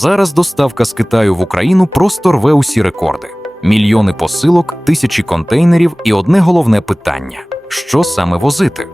Зараз доставка з Китаю в Україну просто рве усі рекорди: мільйони посилок, тисячі контейнерів і одне головне питання: що саме возити?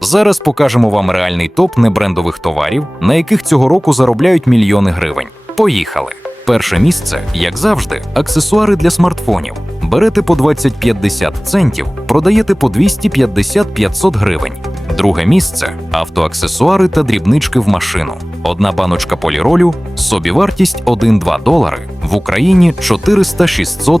Зараз покажемо вам реальний топ небрендових товарів, на яких цього року заробляють мільйони гривень. Поїхали! Перше місце, як завжди, аксесуари для смартфонів. Берете по 20-50 центів, продаєте по 250-500 гривень. Друге місце автоаксесуари та дрібнички в машину. Одна баночка поліролю, собівартість 1-2 долари, в Україні 400-600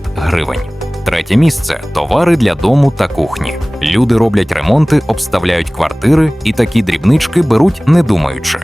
гривень. Третє місце товари для дому та кухні. Люди роблять ремонти, обставляють квартири і такі дрібнички беруть не думаючи.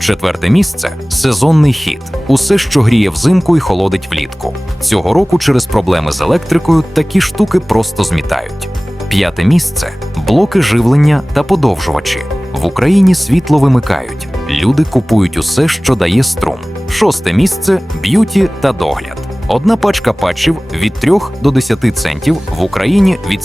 Четверте місце сезонний хід. Усе, що гріє взимку і холодить влітку. Цього року через проблеми з електрикою такі штуки просто змітають. П'яте місце блоки живлення та подовжувачі. В Україні світло вимикають. Люди купують усе, що дає струм. Шосте місце б'юті та догляд. Одна пачка патчів від 3 до 10 центів в Україні від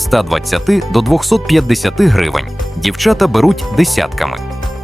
120 до 250 гривень. Дівчата беруть десятками.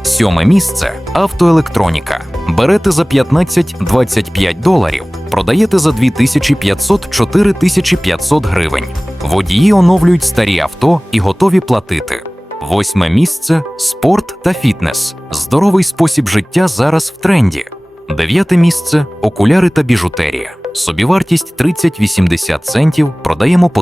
Сьоме місце автоелектроніка. Берете за 15-25 доларів, продаєте за 2500-4500 гривень. Водії оновлюють старі авто і готові платити. Восьме місце спорт та фітнес. Здоровий спосіб життя зараз в тренді. Дев'яте місце окуляри та біжутерія. Собівартість 30-80 центів, продаємо по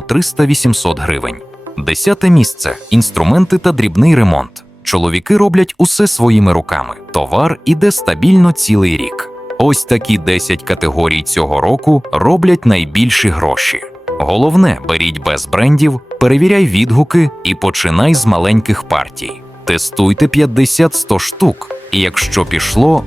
300-800 гривень. Десяте місце інструменти та дрібний ремонт. Чоловіки роблять усе своїми руками. Товар іде стабільно цілий рік. Ось такі 10 категорій цього року роблять найбільші гроші. Головне, беріть без брендів, перевіряй відгуки і починай з маленьких партій. Тестуйте 50-100 штук, і якщо пішло,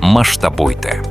масштабуйте.